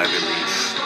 I believe